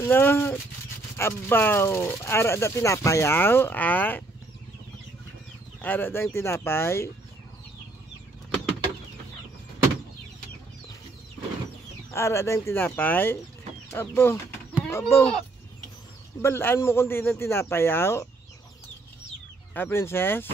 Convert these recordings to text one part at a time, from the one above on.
Ano? Abaw. Ara da tinapayaw, ah? Ara da yung tinapay. Ara da yung tinapay. Abo. Abo. Balaan mo kung di na tinapayaw. Ah, princess?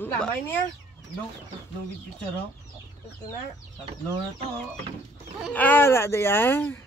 Gamay niya. No, tatlong big picture no? Ito na. Tatlo na to. Ara da yan.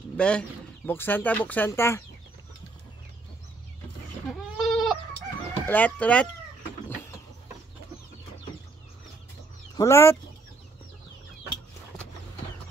Be, buksan ta, buksan ta. Ulat, ulat. Hulat.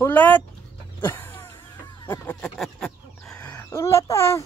Hulat. Ulat ah.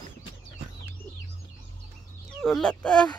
Ulat ah.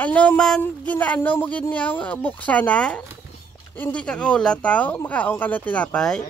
Ano man, ginaano mo ganyan, buksan na. Hindi ka kaulat tao, makaon ka na tinapay.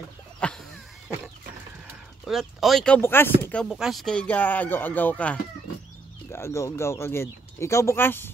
Ulat. Oh, ikaw bukas, ikaw bukas kay gaagaw-agaw ka. Gaagaw-agaw ka gid. Ikaw bukas.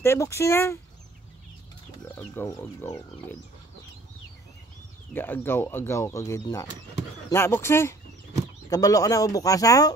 Te buksi na. Gaagaw-agaw ka gid. Gaagaw-agaw ka gid na. Na buksi. Kabalo ka na o bukas ha?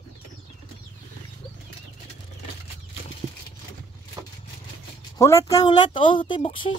Hulat ka, hulat. Oh, te buksi.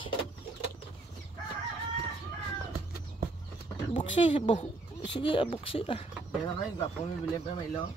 Buksi, bu sige, ah, buksi ah. Meron kayo, gapo may bilhin pa may ilaw.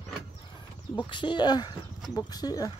Buksi ah. Buksi ah.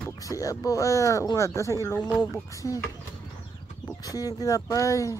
Buksi ah, bo ah. Unga, das ang ilong mo, buksi. Buksi yung tinapay.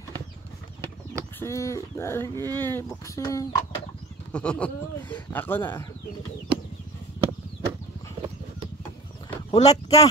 Buksi. Na, sige, buksi. Ako na. ah. Hulat ka.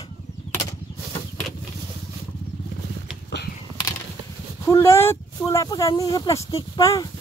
Hulat. Wala pa gani plastic pa.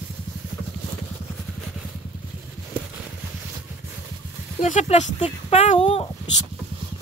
Nga sa plastic pa, oh. Shh!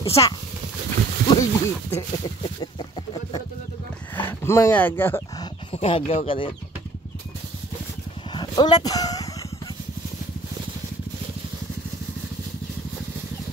Isa. May dito. Mga agaw. Mga agaw ka rin. Ulat.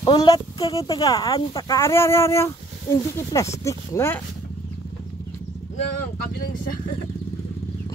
Ulat ka kay tagaan. Taka, ari, ari, ari. Hindi ki plastic na. Na, kabilang isa.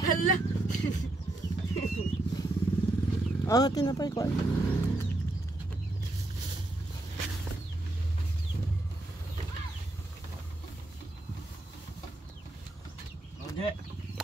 Hala. Oh, tinapay ko.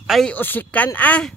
Ay, usikan ah.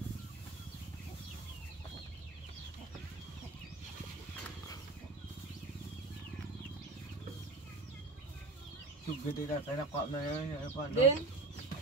Sugod din natin nakuha na yun. Din.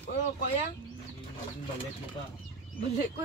Oh, kuya. Yung Balik mo pa. Balik ko.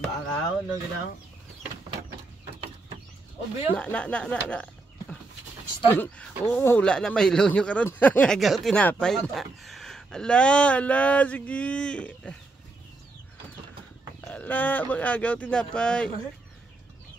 Baakaw, no, ginaw? O, biyo. Na, na, na, na, na. Oo, hula na mahilo nyo karon Agaw tinapay na. Ala, ala, sige. Ala, mag-agaw tinapay.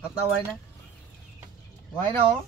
Kataway na. Why na, oh?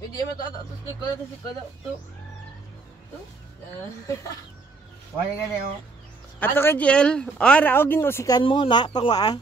Hindi mo ito. Ito, si ko. Ito, si ko. Ito. Ito. Ah. Why na gani, oh? Ato kay Jiel, ora o ginusikan mo na pangwaa.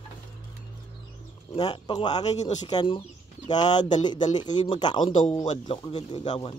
Na pangwaa kay ginusikan mo. Ga dali dali kay magkaon daw adlok kay gawan.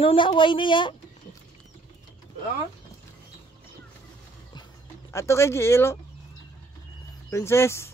Ano na way niya? Ah? Ato kay Jiel. oh. Princess.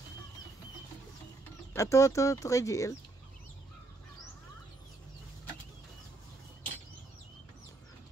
Ato ato ato kay Jiel.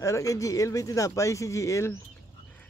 Ara kay GL may tinapay si GL.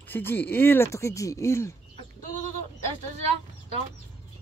Si GL, ato kay GL. Ito, ito, ito. Ito sila. Ito.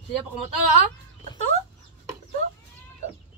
Sila pa kumatawa, ah. Ito.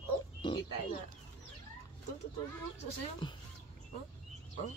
Oh, kita na. Ito. Ito, sa'yo. Oh, oh.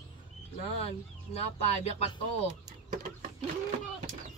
Nan. Napay. Biyak pa to.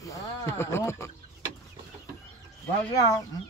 Nan. Hmm?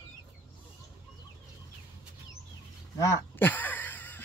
Na.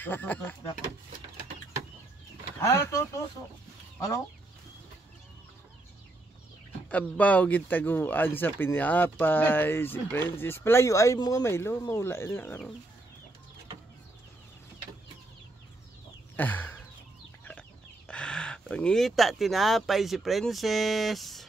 To, to, to, to. Ano? Abaw, gitaguan sa pinapay, si Princess. Palayo ay mo nga Milo, maula na karon. Pangita, tinapay si Princess.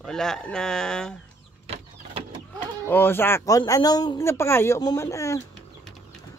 Wala na. O, sakon, anong napangayo mo man ah?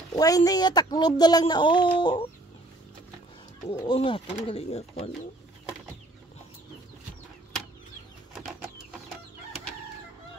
Why na iya, taklob na lang na oh. Oo nga, tanggalin nga ko ano.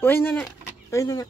Uy na na. Uy na na.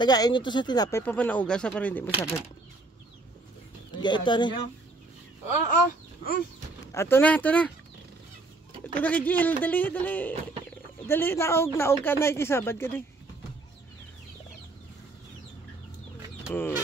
Tagain nyo to sa tinapay pa panauga sa para hindi mo sabad. Ya, ito na. Ah, ah. Mm. Ato na, ato na. Ito na kay Jill. Dali, dali. Dali, naog, naog ka na. Ikisabad ka na. Hmm.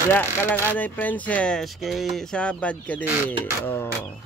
Diya ka lang anay princess. Kay sabad ka di. Oh.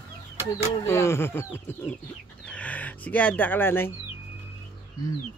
Diyan. Sige, ada ka lang, nay. Hmm.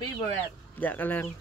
Favorite. Diya ka lang.